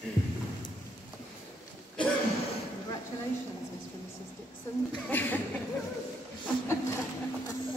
Congratulations, Mr and Mrs Dixon.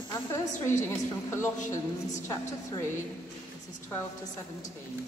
Our first reading is from Colossians chapter 3, verses 12 to 17.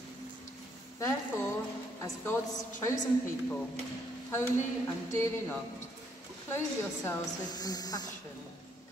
Therefore, as God's chosen people, holy and dearly loved, clothe yourselves with compassion,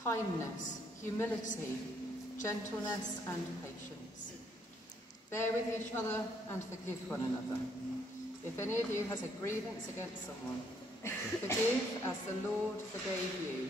kindness, humility, gentleness and patience. Bear with each other and forgive one another. If any of you has a grievance against someone, forgive as the Lord forgave you,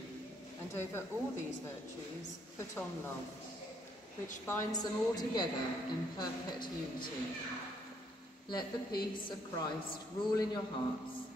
and over all these virtues put on love, which binds them all together in perfect unity. Let the peace of Christ rule in your hearts,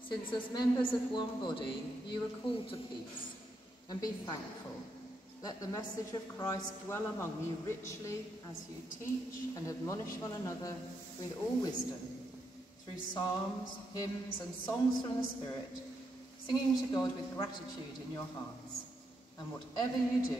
since as members of one body you are called to peace, and be thankful. Let the message of Christ dwell among you richly as you teach and admonish one another with all wisdom, through psalms, hymns and songs from the Spirit, singing to God with gratitude in your hearts. And whatever you do,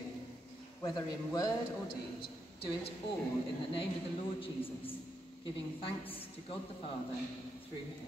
whether in word or deed, do it all in the name of the Lord Jesus, giving thanks to God the Father through him.